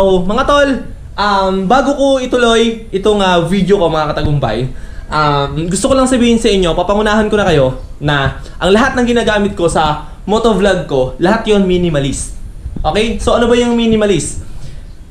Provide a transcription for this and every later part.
So, mga tol, um, bago ko ituloy itong ah, video ko mga katagumpay, um, gusto ko lang sabihin sa inyo, papangunahan ko na kayo na ang lahat ng ginagamit ko sa motovlog ko, lahat yon minimalist. Okay? So, ano ba yung minimalist?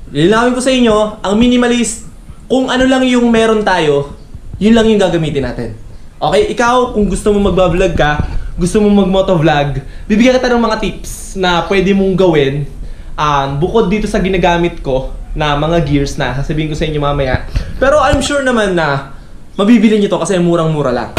Lilinawin ko sa inyo, ang minimalist, kung ano lang yung meron tayo, yun lang yung gagamitin natin. Okay? Ikaw, kung gusto mo magbablog ka, gusto mo mag-motovlog, bibigyan kita ng mga tips na pwede mong gawin um, bukod dito sa ginagamit ko na mga gears na sasabihin ko sa inyo mamaya. Pero I'm sure naman na mabibili nyo to kasi murang-mura lang.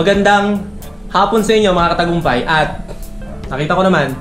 Magandang hapon sa inyo mga katagumpay at nakita ko naman,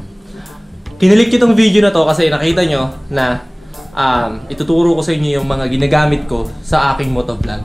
kinilik itong video na to kasi nakita nyo na um, ituturo ko sa inyo yung mga ginagamit ko sa aking motovlog.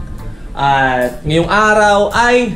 At ngayong araw ay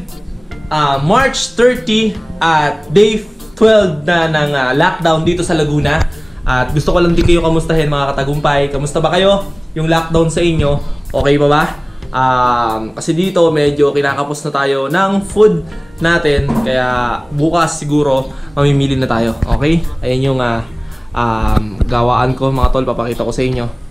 ah, March 30 at day 12 na ng ah, lockdown dito sa Laguna. At gusto ko lang din kayo kamustahin mga katagumpay. Kamusta ba kayo? Yung lockdown sa inyo, okay pa ba? Um, kasi dito medyo kinakapos na tayo ng food natin kaya bukas siguro mamimili na tayo. Okay? Ayan yung ah, um, gawaan ko mga tol, papakita ko sa inyo.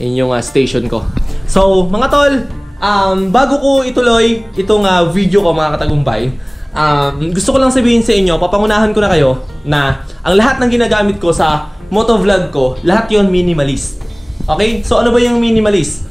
Ayan yung ah, station ko. So, mga tol, um, bago ko ituloy itong ah, video ko mga katagumpay, um, gusto ko lang sabihin sa inyo, papangunahan ko na kayo na ang lahat ng ginagamit ko sa motovlog ko, lahat yon minimalist. Okay? So ano ba yung minimalist?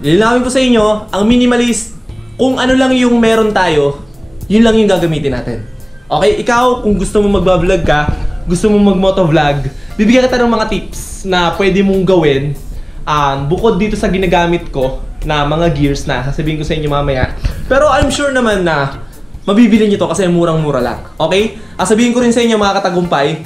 Lilinawin ko sa inyo, ang minimalist, kung ano lang yung meron tayo, yun lang yung gagamitin natin. Okay? Ikaw, kung gusto mo magbablog ka, gusto mo magmotovlog, bibigyan kita ng mga tips na pwede mong gawin um, bukod dito sa ginagamit ko na mga gears na sasabihin ko sa inyo mamaya. Pero I'm sure naman na mabibili nyo to kasi murang-mura lang. Okay? Ah, sabihin ko rin sa inyo mga katagumpay,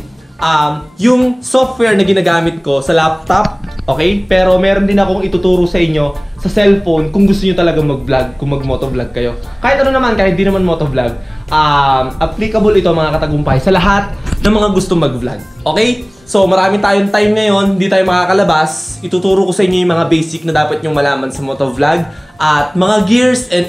um, yung software na ginagamit ko sa laptop, okay? Pero meron din akong ituturo sa inyo sa cellphone kung gusto nyo talaga mag-vlog, kung mag-motovlog kayo. Kahit ano naman, kahit di naman motovlog, um, applicable ito mga katagumpay sa lahat ng mga gusto mag-vlog. Okay? So, marami tayong time ngayon, hindi tayo makakalabas. Ituturo ko sa inyo yung mga basic na dapat nyong malaman sa motovlog at mga gears and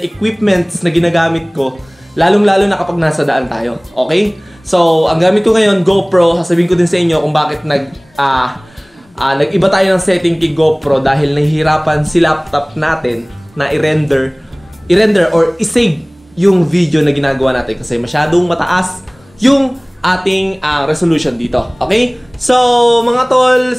equipments na ginagamit ko, lalong-lalo na kapag nasa daan tayo. Okay? So, ang gamit ko ngayon, GoPro. Sasabihin ko din sa inyo kung bakit nag, ah, ah, nag-iba tayo ng setting kay GoPro dahil nahihirapan si laptop natin na i-render, i-render or i-save yung video na ginagawa natin kasi masyadong mataas yung ating ah, resolution dito. Okay? So, mga tol,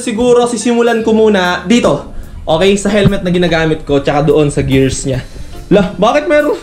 siguro sisimulan ko muna dito. Okay? Sa helmet na ginagamit ko tsaka doon sa gears niya. Lah, bakit meron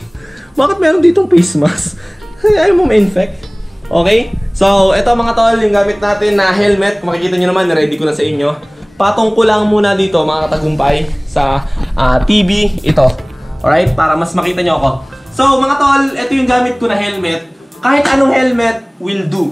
bakit meron ditong face mask? Ayaw mo ma-infect? Okay? So, ito mga tol, yung gamit natin na helmet. Kung makikita nyo naman, ready ko na sa inyo. Patong ko lang muna dito, mga katagumpay, sa ah, TV. Ito. Alright? Para mas makita nyo ako. So, mga tol, ito yung gamit ko na helmet. Kahit anong helmet will do.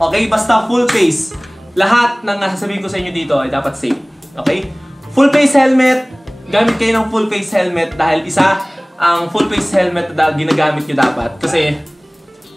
Okay? Basta full face. Lahat ng sasabihin ko sa inyo dito ay dapat safe. Okay? Full face helmet. Gamit kayo ng full face helmet dahil isa ang full face helmet na ginagamit nyo dapat. Kasi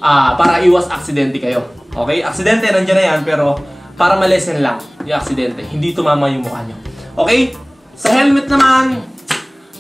ah para iwas aksidente kayo. Okay? Aksidente, nandiyan na yan, pero para malesen lang yung aksidente. Hindi tumama yung mukha nyo. Okay? Sa helmet naman,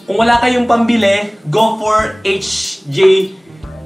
kung wala kayong pambili, go for HJ,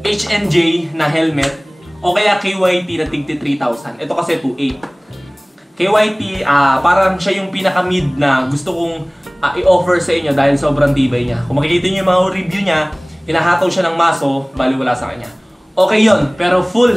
HNJ na helmet o kaya KYT na tigti 3,000. Ito kasi 2,800. KYT, ah parang siya yung pinaka-mid na gusto kong ah, i-offer sa inyo dahil sobrang tibay niya. Kung makikita niyo yung mga review niya, hinahataw siya ng maso, bali wala sa kanya. Okay yon pero full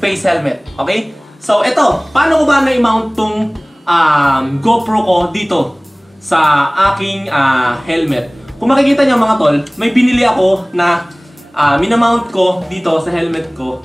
face helmet. Okay? So, ito, paano ko ba na-mount tong um, GoPro ko dito sa aking ah, helmet? Kung makikita niyo mga tol, may binili ako na ah, minamount ko dito sa helmet ko.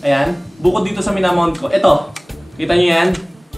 Ayan, bukod dito sa minamount ko. Ito, kita niyo yan?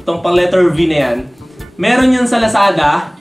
Itong pang letter V na yan. Meron yan sa Lazada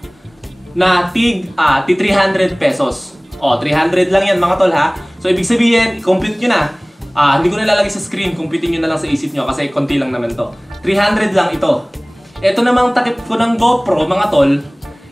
na tig ah, tig 300 pesos. O, 300 lang yan mga tol ha. So, ibig sabihin, i-complete nyo na. Ah, hindi ko nilalagay sa screen, computein nyo na lang sa isip nyo kasi konti lang naman to. 300 lang ito. Ito namang takip ko ng GoPro, mga tol,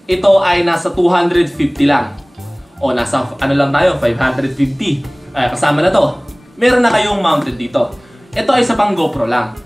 ito ay nasa 250 lang. O nasa, ano lang tayo, 550. Ay, kasama na to. Meron na kayong mounted dito. Ito ay sa pang GoPro lang.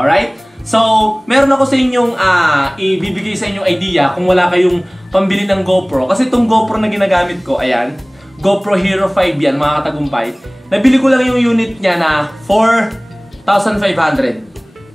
Alright? So, meron ako sa inyong ah, ibibigay sa inyong idea kung wala kayong pambili ng GoPro. Kasi itong GoPro na ginagamit ko, ayan, GoPro Hero 5 yan, mga katagumpay. Nabili ko lang yung unit niya na 4,500.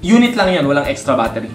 Unit lang yan, walang extra battery.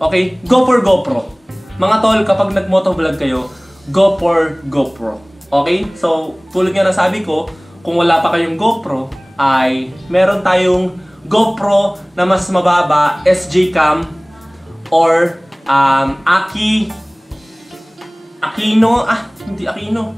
Okay? Go for GoPro. Mga tol, kapag nag-motovlog kayo, go for GoPro. Okay? So, tulad nga na sabi ko, kung wala pa kayong GoPro, ay meron tayong GoPro na mas mababa, SJ Cam, or um, Aki, Aquino, ah, hindi Aquino.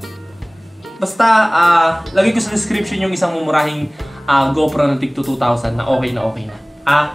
Basta, ah, lagay ko sa description yung isang mumurahing ah, GoPro ng Tig 2000 na okay na okay na. Ah,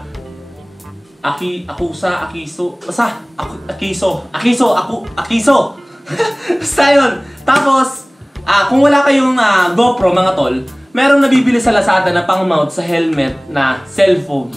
Aki, Akusa, Akiso, basta, Aku, Akiso, Akiso, Aku, Akiso! basta yun. Tapos, ah, kung wala kayong ah, GoPro mga tol, merong nabibili sa Lazada na pang mount sa helmet na cellphone.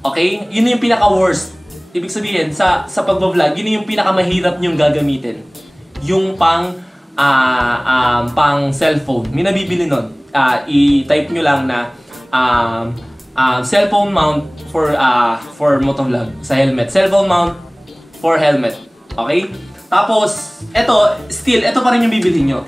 Okay? Yun yung pinaka-worst. Ibig sabihin, sa, sa pagbablog, yun yung pinakamahirap nyong gagamitin. Yung pang, ah, um, pang cellphone. May nabibili nun. Ah, i-type nyo lang na um, ah, cellphone mount for ah, for motovlog sa helmet. Cellphone mount for helmet. Okay? Tapos, eto, still, eto pa rin yung bibili nyo.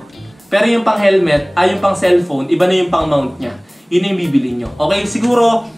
Pero yung pang helmet, ay yung pang cellphone, iba na yung pang mount niya. Yun yung bibili nyo. Okay, siguro,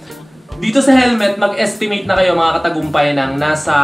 dito sa helmet, mag-estimate na kayo mga katagumpay ng nasa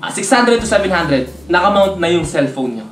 ah, 600 to 700. Nakamount na yung cellphone nyo.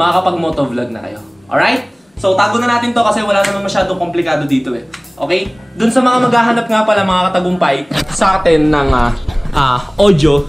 Makakapag-motovlog na kayo. Alright? So, tago na natin to kasi wala naman masyadong komplikado dito eh. Okay? Dun sa mga maghahanap nga pala mga katagumpay sa atin ng ah, ah, audio,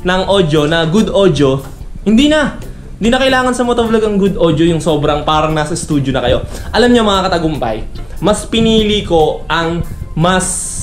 ng audio na good audio, hindi na. Hindi na kailangan sa motovlog ang good audio yung sobrang parang nasa studio na kayo. Alam niyo mga katagumpay, mas pinili ko ang mas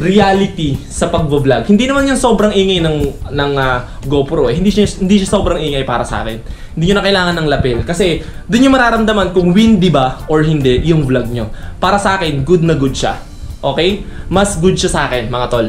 reality sa pagvo-vlog. Hindi naman yung sobrang ingay ng ng ah, GoPro eh. Hindi siya hindi siya sobrang ingay para sa akin. Hindi niyo na kailangan ng lapel kasi doon niyo mararamdaman kung windy ba or hindi yung vlog niyo. Para sa akin, good na good siya. Okay? Mas good siya sa akin, mga tol.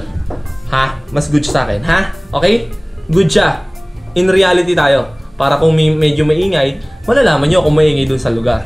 Ha? Mas good siya sa akin, ha? Okay? Good siya. In reality tayo. Para kung may, medyo maingay, malalaman nyo kung maingay dun sa lugar.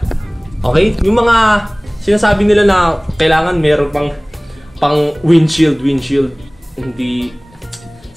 Okay? Yung mga sinasabi nila na kailangan meron pang pang windshield, windshield. Hindi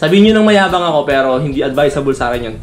Sabihin niyo nang mayabang ako pero hindi advisable sa akin 'yun.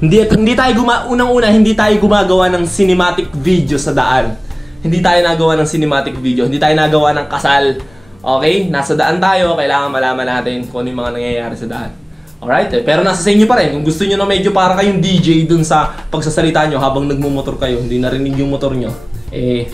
Hindi hindi tayo guma unang-una hindi tayo gumagawa ng cinematic video sa daan. Hindi tayo nagawa ng cinematic video, hindi tayo nagawa ng kasal. Okay? Nasa daan tayo, kailangan malaman natin kung ano yung mga nangyayari sa daan. Alright? Eh, pero nasa sa inyo pa rin. Kung gusto niyo na medyo para kayong DJ dun sa pagsasalita nyo habang nagmumotor kayo, hindi narinig yung motor nyo, eh,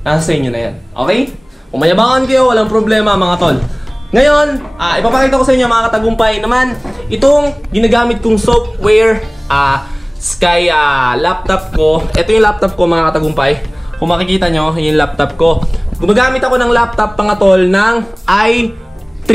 nasa sa inyo na yan. Okay? Kung mayabangan kayo, walang problema mga tol. Ngayon, ah, ipapakita ko sa inyo mga katagumpay naman itong ginagamit kong software ah, Sky ah, laptop ko. Ito yung laptop ko mga katagumpay. Kung makikita nyo, yun yung laptop ko. Gumagamit ako ng laptop mga tol ng i3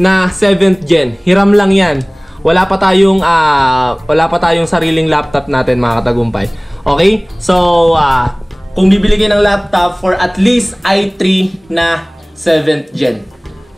na 7th gen. Hiram lang yan. Wala pa tayong ah, wala pa tayong sariling laptop natin mga katagumpay. Okay? So, ah, kung bibili kayo ng laptop for at least i3 na 7th gen.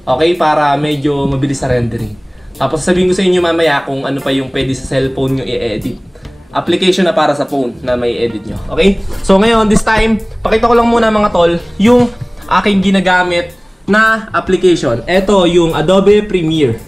Okay? Para medyo mabilis sa rendering. Tapos sabihin ko sa inyo mamaya kung ano pa yung pwede sa cellphone nyo i-edit. Application na para sa phone na may edit nyo. Okay? So ngayon, this time, pakita ko lang muna mga tol, yung aking ginagamit na application. Ito yung Adobe Premiere.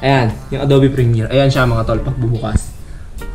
Ayan, yung Adobe Premiere. Ayan siya mga tol, pagbubukas.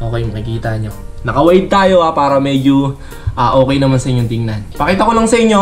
Okay, makikita nyo. Naka-wide tayo ah, para medyo ah, okay naman sa inyong tingnan. Pakita ko lang sa inyo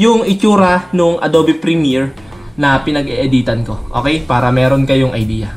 yung itsura nung Adobe Premiere na pinag-e-editan ko. Okay? Para meron kayong idea.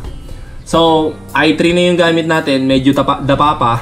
So, i3 na yung gamit natin, medyo tapa, dapa pa,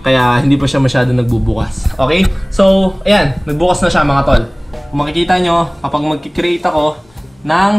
kaya hindi pa siya masyado nagbubukas. Okay? So, ayan, nagbukas na siya mga tol. Kung makikita nyo, kapag mag-create ako ng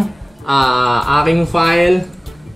ah, aking file,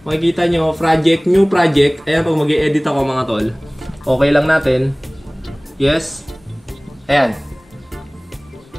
makikita nyo, project, new project, ayan, pag mag edit ako mga tol, okay lang natin. Yes. Ayan.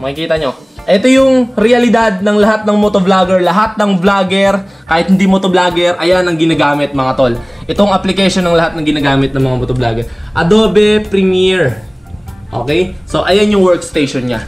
Makikita nyo. Ito yung realidad ng lahat ng motovlogger, lahat ng vlogger, kahit hindi motovlogger, ayan ang ginagamit mga tol. Itong application ng lahat ng ginagamit ng mga motovlogger. Adobe Premiere. Okay? So, ayan yung workstation niya.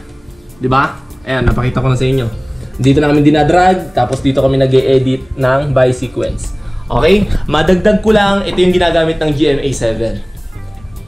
ba? Ayan, napakita ko na sa inyo. Dito na dinadrag, tapos dito kami nag edit ng by sequence. Okay? Madagdag ko lang, ito yung ginagamit ng GMA7.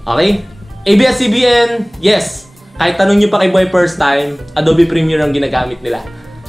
Okay? ABS-CBN, yes. Kahit tanong nyo pa kay Boy First Time, Adobe Premiere ang ginagamit nila.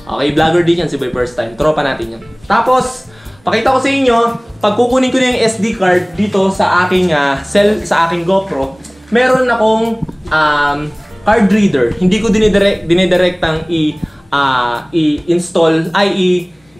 Okay, vlogger din yan si Boy First Time. Tropa natin yan. Tapos, pakita ko sa inyo, pag kukunin ko na yung SD card dito sa aking ah, cell, sa aking GoPro, meron akong um, card reader. Hindi ko dinidirect, dinidirectang i, ah, i-install, ay i,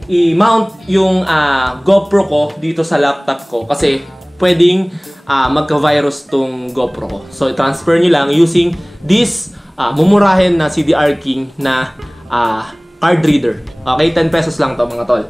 i-mount yung ah, GoPro ko dito sa laptop ko kasi pwedeng ah, magka-virus tong GoPro ko. So, i-transfer nyo lang using this ah, mumurahin na CDR King na ah, card reader. Okay, 10 pesos lang to mga tol.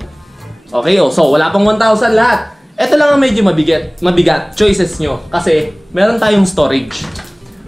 Okay, oh, so wala pang 1,000 lahat. Ito lang ang medyo mabigat, mabigat choices nyo kasi meron tayong storage.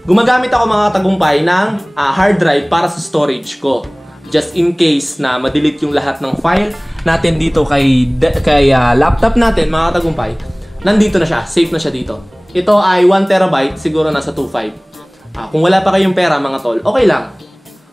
Gumagamit ako mga tagumpay ng ah, hard drive para sa storage ko. Just in case na ma-delete yung lahat ng file natin dito kay kay ah, laptop natin mga tagumpay. Nandito na siya, safe na siya dito. Ito ay 1 terabyte, siguro nasa 2.5. Ah, kung wala pa kayong pera mga tol, okay lang.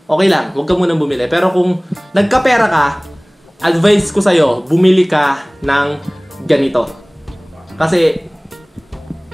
Okay lang, huwag ka munang bumili. Pero kung nagkapera ka, advice ko sa'yo, bumili ka ng ganito. Kasi,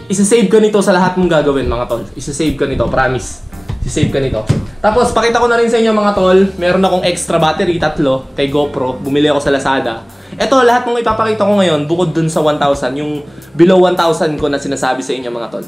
isa-save ka nito sa lahat mong gagawin mga tol. Isa-save ka nito, promise. Isa-save ka nito. Tapos, pakita ko na rin sa inyo mga tol, meron akong extra battery, tatlo, kay GoPro. Bumili ako sa Lazada. Ito, lahat ng ipapakita ko ngayon, bukod dun sa 1,000, yung below 1,000 ko na sinasabi sa inyo mga tol.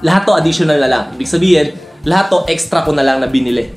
Lahat to additional na lang. Ibig sabihin, lahat to extra ko na lang na binili.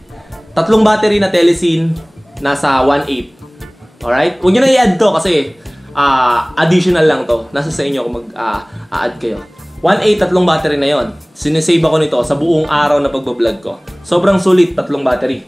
Tatlong battery na Telecine, nasa 1.8. Alright? Huwag nyo na i-add to kasi ah, additional lang to. Nasa sa inyo kung mag-add kayo. 1.8 tatlong battery na yon. Sinesave ako nito sa buong araw na pagbablog ko. Sobrang sulit, tatlong battery.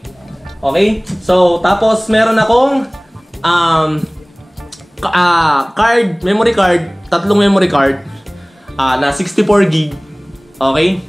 Okay? So, tapos meron akong um, ah, card, memory card, tatlong memory card ah, na 64 gig. Okay?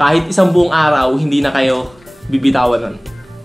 Kahit isang buong araw, hindi na kayo bibitawan nun.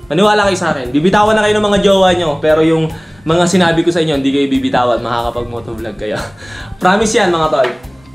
Maniwala kayo sa akin. Bibitawan na kayo ng mga jowa nyo. Pero yung mga sinabi ko sa inyo, hindi kayo bibitawan. Makakapag motovlog kayo. Promise yan mga tol.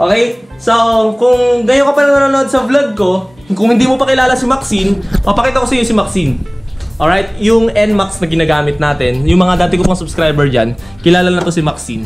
Okay? So, kung ngayon ka pa nanonood sa vlog ko, kung hindi mo pa kilala si Maxine, papakita ko sa inyo si Maxine. Alright? Yung NMAX na ginagamit natin, yung mga dati ko pang subscriber dyan, kilala na to si Maxine.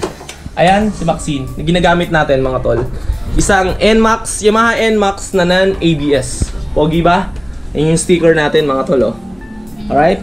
Ayan, si Maxine. Na ginagamit natin mga tol. Isang NMAX, Yamaha NMAX na non-ABS. Pogi ba? Yan yung sticker natin mga tol, oh. Alright?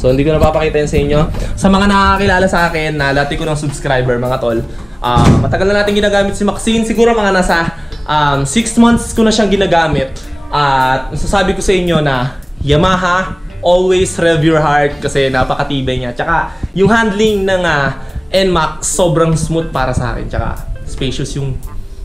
So, hindi ko napapakita yan sa inyo. Sa mga nakakilala sa akin na dati ko ng subscriber, mga tol, ah, matagal na natin ginagamit si Maxine. Siguro mga nasa 6 months ko na siyang ginagamit. At masasabi ko sa inyo na Yamaha, always rev your heart kasi napakatibay niya. Tsaka, yung handling ng ah, NMAX, sobrang smooth para sa akin. Tsaka, spacious yung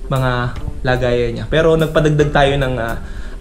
mga lagayan niya. Pero nagpadagdag tayo ng ah,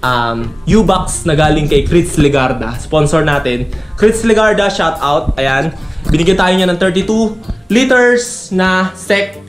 um, U-Box na galing kay Chris Legarda. Sponsor natin. Chris Legarda, shout out. Ayan. Binigyan tayo niya ng 32 liters na sec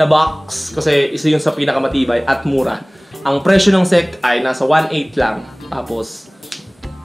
na box kasi isa yun sa pinakamatibay at mura. Ang presyo ng sec ay nasa 1.8 lang. Tapos,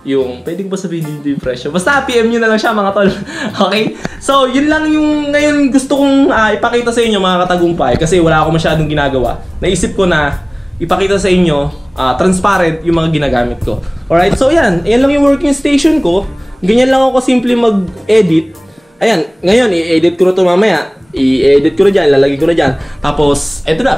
yung, pwede ko ba sabihin dito yung presyo? Basta PM nyo na lang siya mga tol. okay? So, yun lang yung ngayon gusto kong ah, ipakita sa inyo mga katagumpay kasi wala ako masyadong ginagawa. Naisip ko na ipakita sa inyo ah, transparent yung mga ginagamit ko. Alright? So, yan. Yan lang yung working station ko. Ganyan lang ako simple mag-edit. Ayan, ngayon, i-edit ko na to mamaya. I-edit ko na dyan, lalagay ko na dyan. Tapos, eto na,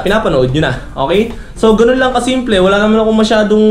pinapanood nyo na. Okay? So, ganun lang kasimple. Wala naman ako masyadong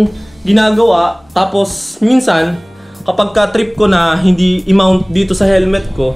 ginagawa. Tapos, minsan, kapag ka-trip ko na hindi i-mount dito sa helmet ko,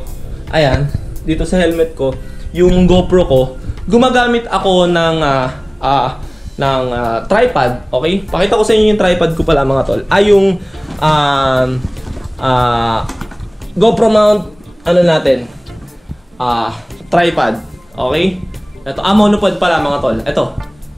ayan, dito sa helmet ko, yung GoPro ko, gumagamit ako ng ah, ah, ng ah, tripod, okay? Pakita ko sa inyo yung tripod ko pala mga tol. Ay yung um, ah, GoPro mount ano natin? Ah, tripod, okay? Ito, ah, monopod pala mga tol. Ito,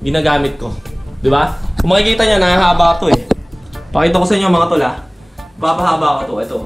ginagamit ko. 'Di ba? Kung makikita niya, nakahaba to eh. Pakita ko sa inyo mga tol ah. Papahaba ko to. Ito.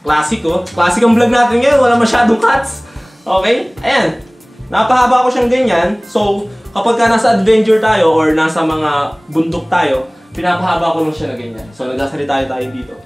Classic oh. Classic ang vlog natin ngayon. Wala masyadong cuts. Okay? Ayan. Napahaba ko siyang ganyan. So, kapag ka nasa adventure tayo or nasa mga bundok tayo, pinapahaba ko lang siya na ganyan. So, nagsasalita tayo dito.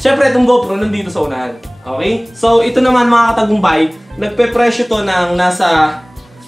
Siyempre, itong GoPro nandito sa unahan. Okay? So, ito naman mga katagumpay, nagpe-presyo to ng nasa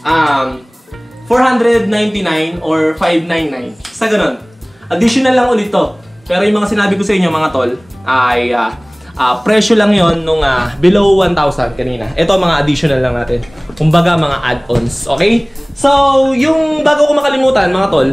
um, 499 or 599. Sa ganun. Additional lang ulit to. Pero yung mga sinabi ko sa inyo mga tol, ay ah, Ah, presyo lang yon nung ah, below 1,000 kanina. Ito mga additional lang natin. Kumbaga mga add-ons, okay? So, yung bago ko makalimutan mga tol,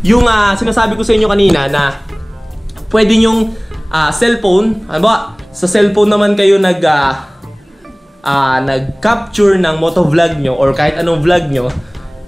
yung ah, sinasabi ko sa inyo kanina na pwede yung ah, cellphone, ano ba? Sa cellphone naman kayo nag ah, ah, nag-capture ng motovlog nyo or kahit anong vlog nyo,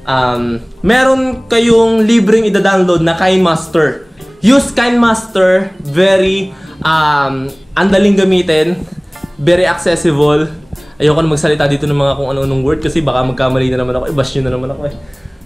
um, meron kayong libreng ida-download na KineMaster. Use KineMaster, very um, andaling gamitin, very accessible. Ayoko na magsalita dito ng mga kung ano-anong word kasi baka magkamali na naman ako, i-bash nyo na naman ako eh.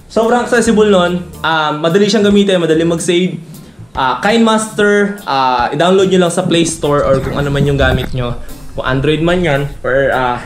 Sobrang accessible nun, um, madali siyang gamitin, madali mag-save. Ah, KineMaster, ah, i-download nyo lang sa Play Store or kung ano man yung gamit nyo. Kung Android man yan or ah,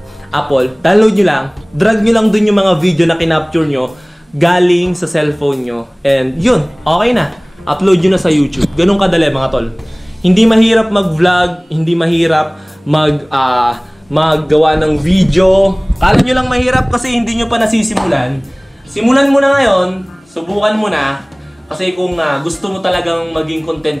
Apple, download nyo lang. Drag nyo lang dun yung mga video na kinapture nyo galing sa cellphone nyo. And yun, okay na. Upload nyo na sa YouTube. Ganun kadali mga tol. Hindi mahirap mag-vlog, hindi mahirap mag ah, maggawa ng video. Kala nyo lang mahirap kasi hindi nyo pa nasisimulan. Simulan mo na ngayon, subukan mo na. Kasi kung ah, gusto mo talagang maging content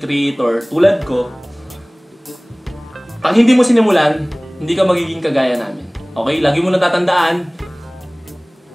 creator tulad ko, pag hindi mo sinimulan, hindi ka magiging kagaya namin. Okay? Lagi mo lang tatandaan,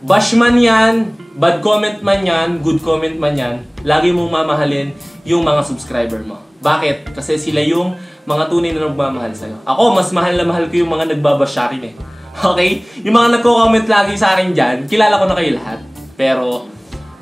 bash man yan, bad comment man yan, good comment man yan, lagi mong mamahalin yung mga subscriber mo. Bakit? Kasi sila yung mga tunay na nagmamahal sa'yo. Ako, mas mahal na mahal ko yung mga nagbabash sa akin eh. Okay? Yung mga nagko-comment lagi sa akin dyan, kilala ko na kayo lahat. Pero,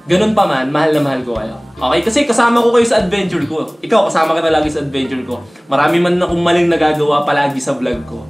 ganun pa man, mahal na mahal ko kayo. Okay? Kasi kasama ko kayo sa adventure ko. Ikaw, kasama ka na lagi sa adventure ko. Marami man akong maling nagagawa palagi sa vlog ko.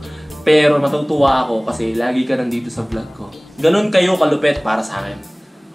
Pero natutuwa ako kasi lagi ka nandito sa vlog ko. Ganun kayo kalupet para sa akin.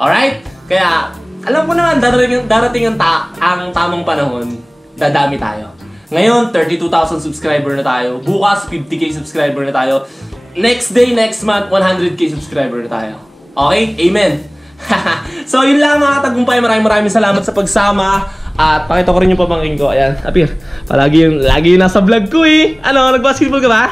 Alright? Kaya, alam ko naman, darating, darating ang, ta- ang tamang panahon, dadami tayo. Ngayon, 32,000 subscriber na tayo. Bukas, 50k subscriber na tayo. Next day, next month, 100k subscriber na tayo. Okay? Amen! so, yun lang mga katagumpay. Maraming maraming salamat sa pagsama. At pakita ko rin yung pamangkin ko. Ayan, apir. Palagi yung, lagi yung nasa vlog ko eh. Ano, nag-basketball ka ba?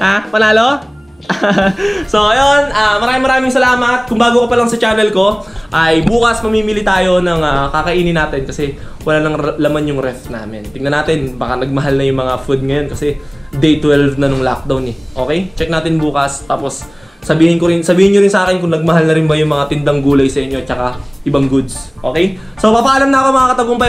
Ha? Panalo? so, ayun. ah, maraming maraming salamat. Kung bago ka pa lang sa channel ko, ay bukas mamimili tayo ng ah, kakainin natin kasi wala nang laman yung ref namin. Tingnan natin, baka nagmahal na yung mga food ngayon kasi day 12 na nung lockdown eh. Okay? Check natin bukas. Tapos, sabihin ko rin, sabihin nyo rin sa akin kung nagmahal na rin ba yung mga tindang gulay sa inyo at saka ibang goods. Okay? So, papaalam na ako mga katagumpay.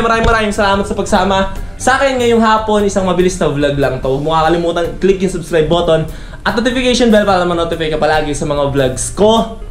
Maraming maraming salamat sa pagsama sa akin ngayong hapon. Isang mabilis na vlog lang to. Huwag mo kakalimutan, click yung subscribe button at notification bell para ma-notify ka palagi sa mga vlogs ko.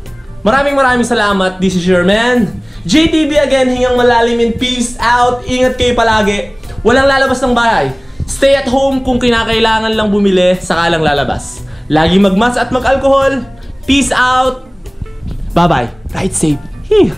Maraming maraming salamat. This is your man, JTB again. Hingang malalim in peace out. Ingat kayo palagi. Walang lalabas ng bahay. Stay at home kung kinakailangan lang bumili, saka lang lalabas. Lagi magmask at mag-alcohol. Peace out. Bye-bye. Ride safe. Hee.